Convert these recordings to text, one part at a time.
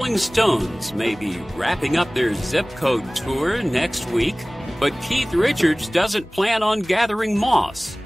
Rolling Stones may be wrapping up their zip code tour next week, but Keith Richards doesn't plan on gathering moss.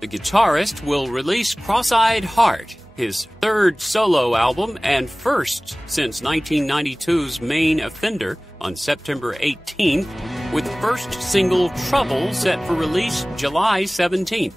The guitarist will release Crosseyed Heart, his third solo album and first since 1992's Main Offender on September 18th, with first single Trouble set for release July 17th.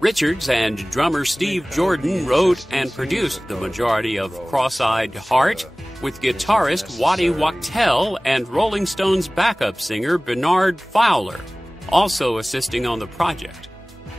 Richards and drummer Steve Jordan wrote and produced the majority of Crosseyed Heart, with guitarist Waddy Wachtel and Rolling Stones backup singer Bernard Fowler also assisting on the project.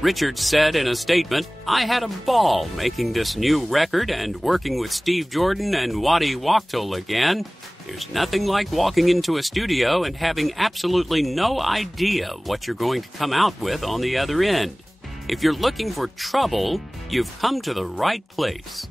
Richards said in a statement, I had a ball making this new record and working with Steve Jordan and Waddy Wachtel again. There's nothing like walking into a studio and having absolutely no idea what you're going to come out with on the other end. If you're looking for trouble, you've come to the right place.